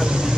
No,